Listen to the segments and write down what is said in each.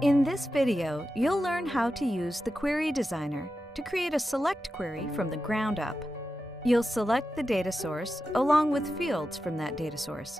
In this video, you'll learn how to use the Query Designer to create a select query from the ground up. You'll select the data source along with fields from that data source.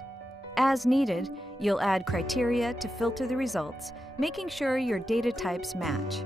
As needed, you'll add criteria to filter the results, making sure your data types match.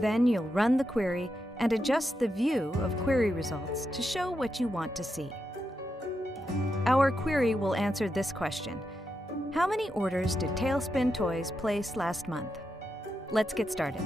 Then you'll run the query and adjust the view of query results to show what you want to see. Our query will answer this question. How many orders did Tailspin Toys place last month? Let's get started.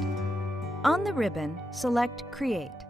On the ribbon, select Create,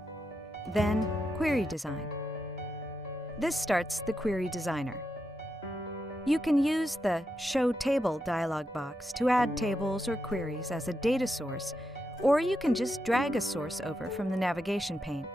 then Query Design. This starts the Query Designer. You can use the Show Table dialog box to add tables or queries as a data source, or you can just drag a source over from the navigation pane.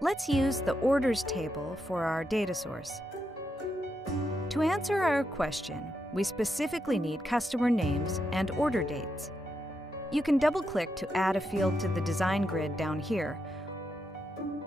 Let's use the Orders table for our data source. To answer our question, we specifically need customer names and order dates. You can double-click to add a field to the design grid down here,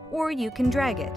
or you can drag it.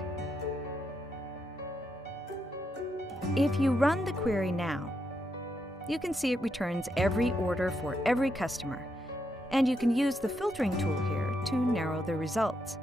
If you run the query now, you can see it returns every order for every customer, and you can use the filtering tool here to narrow the results.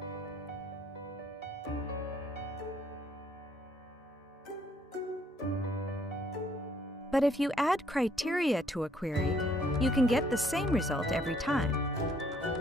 But if you add criteria to a query, you can get the same result every time.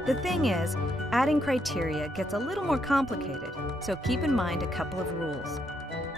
The thing is, adding criteria gets a little more complicated, so keep in mind a couple of rules.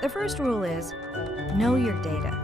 The first rule is, know your data.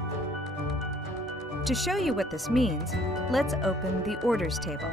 To show you what this means, let's open the Orders table.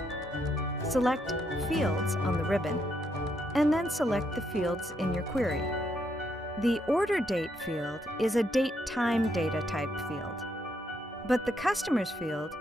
Select Fields on the ribbon, and then select the fields in your query. The Order Date field is a date-time data type field. But the customers field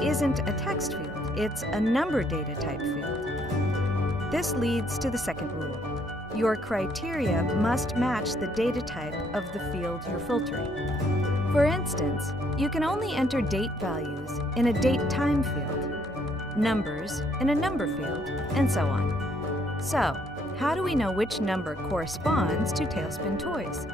isn't a text field, it's a number data type field. This leads to the second rule. Your criteria must match the data type of the field you're filtering. For instance, you can only enter date values in a date time field, numbers in a number field, and so on. So, how do we know which number corresponds to Tailspin Toys?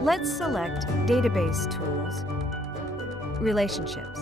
Let's select Database Tools Relationships.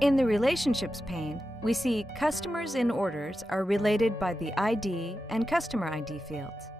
In the Relationships pane, we see customers in orders are related by the ID and Customer ID fields.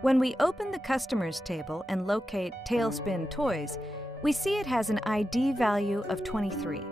When we open the Customers table and locate Tailspin Toys, we see it has an ID value of 23.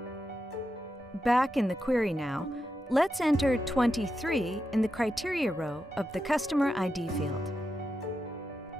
Back in the query now, let's enter 23 in the criteria row of the Customer ID field.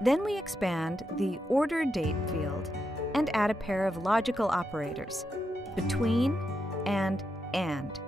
Then we expand the Order Date field and add a pair of logical operators, between and and.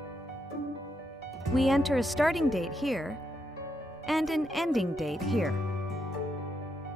We enter a starting date here and an ending date here.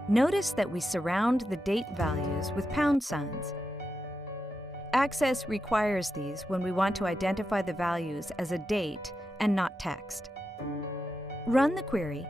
Notice that we surround the date values with pound signs. Access requires these when we want to identify the values as a date and not text. Run the query,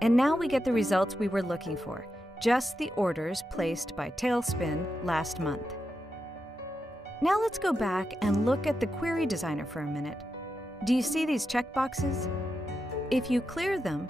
and now we get the results we were looking for just the orders placed by Tailspin last month. Now let's go back and look at the Query Designer for a minute. Do you see these checkboxes? If you clear them,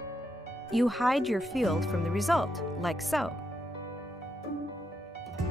you hide your field from the result, like so.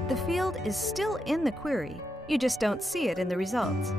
The field is still in the query, you just don't see it in the results.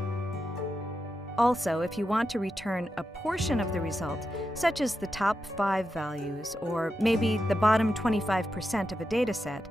Also, if you want to return a portion of the result, such as the top 5 values or maybe the bottom 25% of a dataset,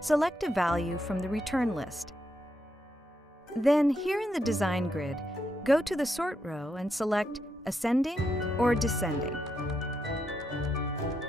select a value from the return list. Then, here in the design grid, go to the sort row and select Ascending or Descending.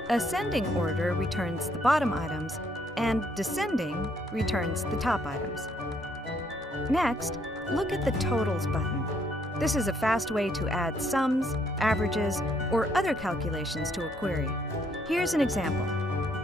Ascending order returns the bottom items, and descending returns the top items. Next, look at the Totals button. This is a fast way to add sums, averages, or other calculations to a query. Here's an example.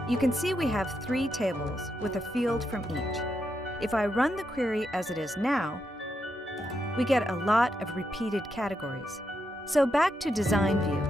You can see we have three tables with a field from each. If I run the query as it is now, we get a lot of repeated categories. So back to Design View.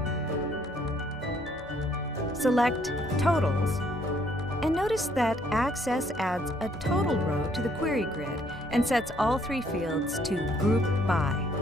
Select Totals, and notice that Access adds a total row to the query grid and sets all three fields to Group By.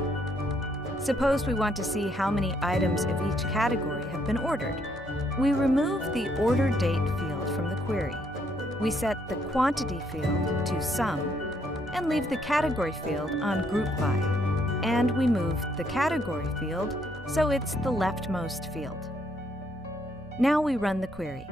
Suppose we want to see how many items of each category have been ordered. We remove the order date field from the query. We set the quantity field to sum and leave the category field on Group By. And we move the category field so it's the leftmost field. Now we run the query.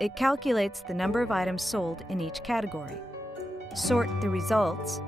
It calculates the number of items sold in each category. Sort the results,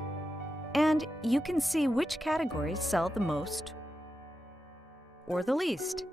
and you can see which categories sell the most or the least.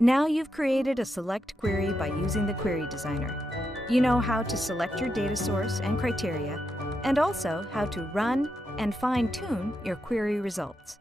Now you've created a select query by using the Query Designer. You know how to select your data source and criteria, and also how to run and fine-tune your query results.